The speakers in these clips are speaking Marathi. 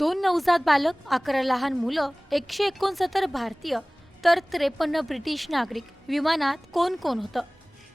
दोन नवजात बालक अकरा लहान मुलं एकशे एकोणसत्तर भारतीय तर त्रेपन्न ब्रिटिश नागरिक विमानात कोण कोण होतं?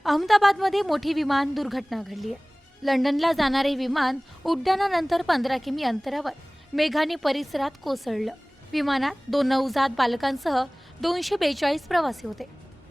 अहमदाबादमध्ये मोठी विमान दुर्घटना घडली आहे. लंडनला जाणारे विमान उड्डाणानंतर पंधरा किमी अंतरावर मेघाने परिसरात कोसळलं. विमानात दोन नवजात बालकांसह दोनशे बेचाळीस प्रवासी होते.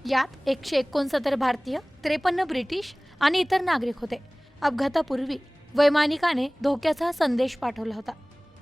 यात एकशे एकोणसत्तर भारतीय त्रेपन्न ब्रिटिश आणि इतर नागरिक होते. अपघातापूर्वी वैमानिकाने धोक्याचा संदेश पाठवला होता.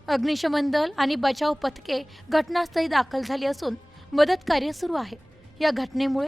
अग्निशमन दल आणि बचाव पथके घटनास्थळी दाखल झाली असून मदत कार्य सुरू आहे. या घटनेमुळे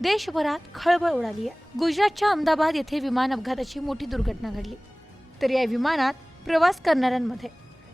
देशभरात खळबळ उडाली आहे. गुजरातच्या अहमदाबाद येथे विमान अपघाताची मोठी दुर्घटना घडली. तर या विमानात प्रवास करणाऱ्यांमध्ये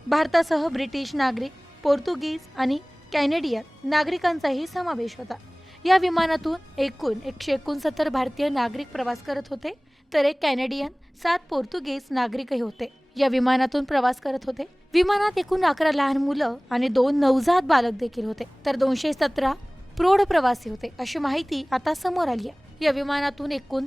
भारतासह ब्रिटिश नागरिक पोर्तुगीज आणि कॅनेडियन नागरिकांचाही समावेश होता. या विमानातून एकूण एकशे एकोणसत्तर भारतीय नागरिक प्रवास करत होते तर एक कॅनेडियन सात पोर्तुगीज नागरिकही होते. या विमानातून प्रवास करत होते. विमानात एकूण अकरा लहान मुलं आणि दोन नवजात बालक देखील होते तर दोनशे सतरा प्रौढ प्रवासी होते अशी माहिती आता समोर आली आहे. या विमानातून एकूण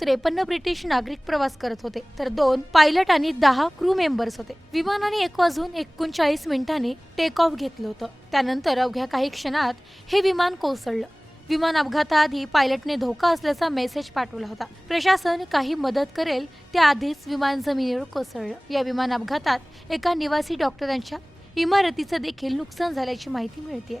त्रेपन्न ब्रिटिश नागरिक प्रवास करत होते तर दोन पायलट आणि दहा क्रू मेंबर्स होते. विमानाने एक वाजून एकोणचाळीस मिनिटांनी टेक ऑफ घेतलं होतं. त्यानंतर अवघ्या काही क्षणात हे विमान कोसळलं. विमान अपघाताआधी पायलटने धोका असल्याचा मेसेज पाठवला होता. प्रशासन काही मदत करेल त्याआधीच विमान जमिनीवर कोसळलं. या विमान अपघातात एका निवासी डॉक्टरांच्या इमारतीचं देखील नुकसान झाल्याची माहिती मिळते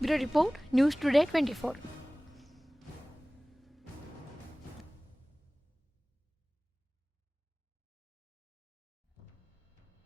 bureau report news today twenty four.